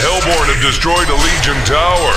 Hellborn have destroyed a Legion tower.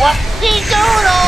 Whoopsie doodle!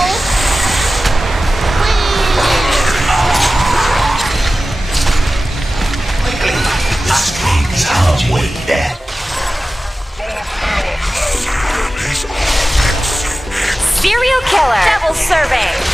Serial killer. Double serving.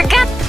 You're good.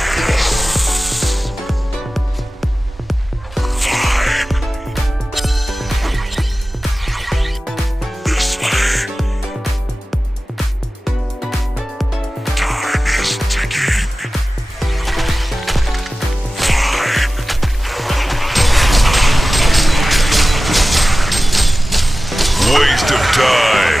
Time.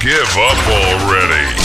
Give up already.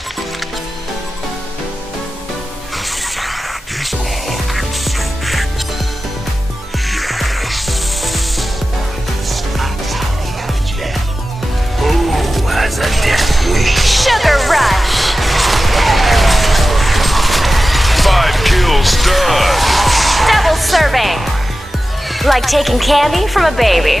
Like taking candy from a baby.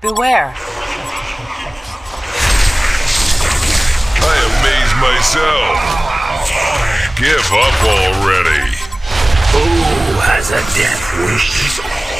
Beware. I amaze myself. Give up already. Who has a death wish?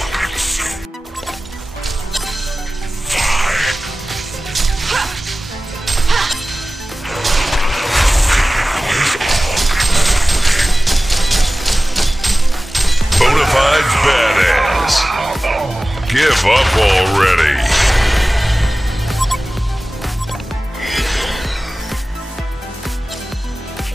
Give up already.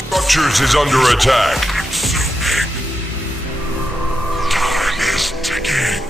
Structures is under attack. Time is ticking.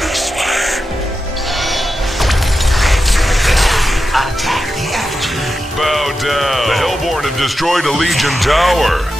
This way. Attack the enemy. Bow down. The Hellborn have destroyed a Legion tower.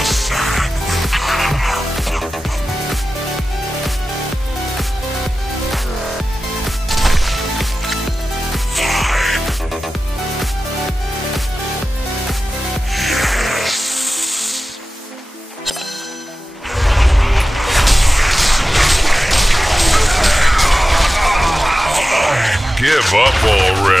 Give up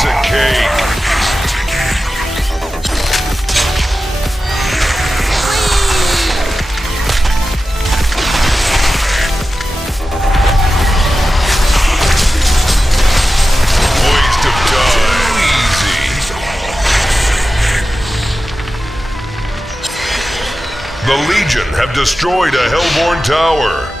The Legion have destroyed a Hellborn tower.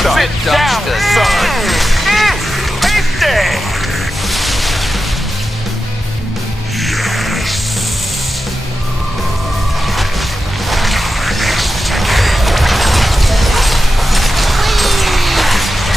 Sit down, son. Mm, tasty.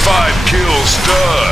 Five kills stud.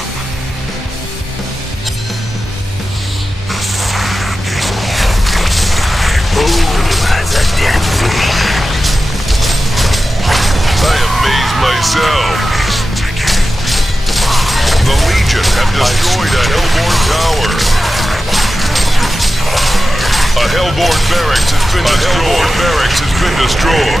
Hellborn barracks has been a destroyed. Hellborn barracks has been destroyed.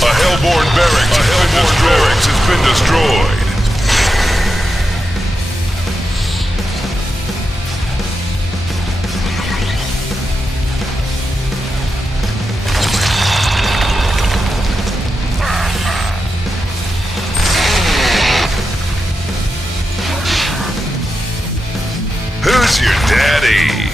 A Hellborn barracks, a Hellborn barracks has been destroyed.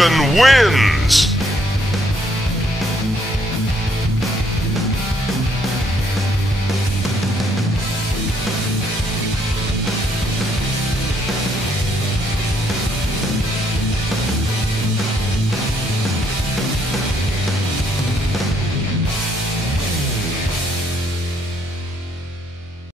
Daddy? Wins!